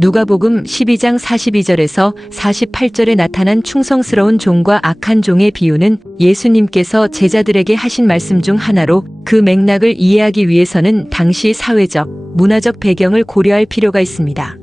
누가복음 12장 42절에서 48절에 나타난 충성스러운 종과 악한 종의 비유는 예수님께서 제자들에게 하신 말씀 중 하나로 그 맥락을 이해하기 위해서는 당시 사회적, 문화적 배경을 고려할 필요가 있습니다.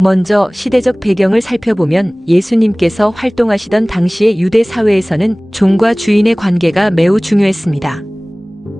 먼저 시대적 배경을 살펴보면 예수님께서 활동하시던 당시의 유대 사회에서는 종과 주인의 관계가 매우 중요했습니다.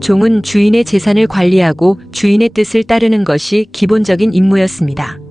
종은 주인의 재산을 관리하고 주인의 뜻을 따르는 것이 기본적인 임무였습니다.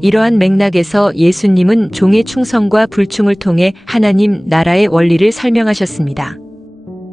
이러한 맥락에서 예수님은 종의 충성과 불충을 통해 하나님 나라의 원리를 설명하셨습니다.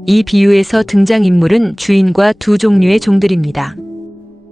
이 비유에서 등장인물은 주인과 두 종류의 종들입니다.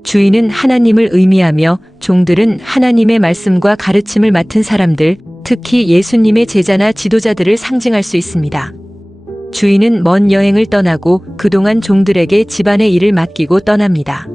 주인은 하나님을 의미하며 종들은 하나님의 말씀과 가르침을 맡은 사람들, 특히 예수님의 제자나 지도자들을 상징할 수 있습니다. 주인은 먼 여행을 떠나고 그동안 종들에게 집안의 일을 맡기고 떠납니다.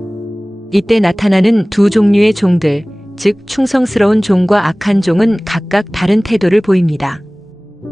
이때 나타나는 두 종류의 종들, 즉 충성스러운 종과 악한 종은 각각 다른 태도를 보입니다.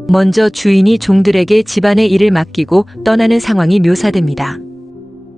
먼저 주인이 종들에게 집안의 일을 맡기고 떠나는 상황이 묘사됩니다.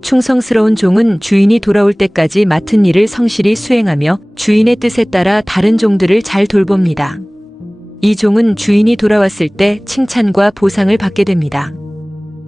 충성스러운 종은 주인이 돌아올 때까지 맡은 일을 성실히 수행하며 주인의 뜻에 따라 다른 종들을 잘 돌봅니다. 이 종은 주인이 돌아왔을 때 칭찬과 보상을 받게 됩니다.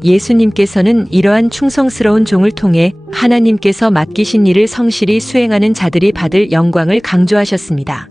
예수님께서는 이러한 충성스러운 종을 통해 하나님께서 맡기신 일을 성실히 수행하는 자들이 받을 영광을 강조하셨습니다.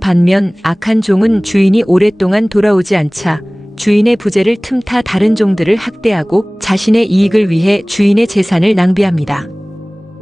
반면 악한 종은 주인이 오랫동안 돌아오지 않자 주인의 부재를 틈타 다른 종들을 학대하고 자신의 이익을 위해 주인의 재산을 낭비합니다.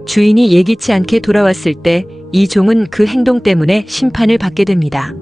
주인이 예기치 않게 돌아왔을 때 이 종은 그 행동 때문에 심판을 받게 됩니다.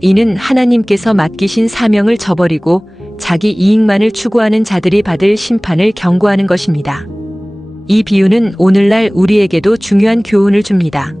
이는 하나님께서 맡기신 사명을 저버리고 자기 이익만을 추구하는 자들이 받을 심판을 경고하는 것입니다. 이 비유는 오늘날 우리에게도 중요한 교훈을 줍니다.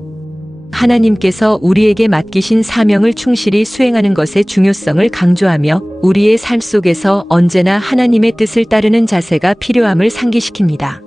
하나님께서 우리에게 맡기신 사명을 충실히 수행하는 것의 중요성을 강조하며 우리의 삶 속에서 언제나 하나님의 뜻을 따르는 자세가 필요함을 상기시킵니다.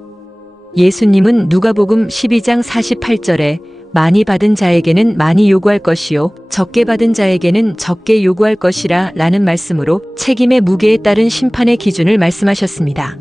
예수님은 누가복음 12장 48절에 많이 받은 자에게는 많이 요구할 것이요 적게 받은 자에게는 적게 요구할 것이라 라는 말씀으로 책임의 무게에 따른 심판의 기준을 말씀하셨습니다.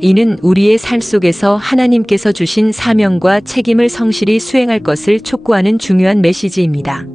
이는 우리의 삶 속에서 하나님께서 주신 사명과 책임을 성실히 수행할 것을 촉구하는 중요한 메시지입니다.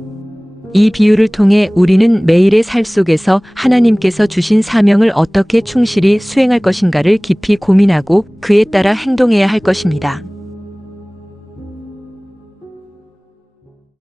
이 비유를 통해 우리는 매일의 삶 속에서 하나님께서 주신 사명을 어떻게 충실히 수행할 것인가를 깊이 고민하고 그에 따라 행동해야 할 것입니다.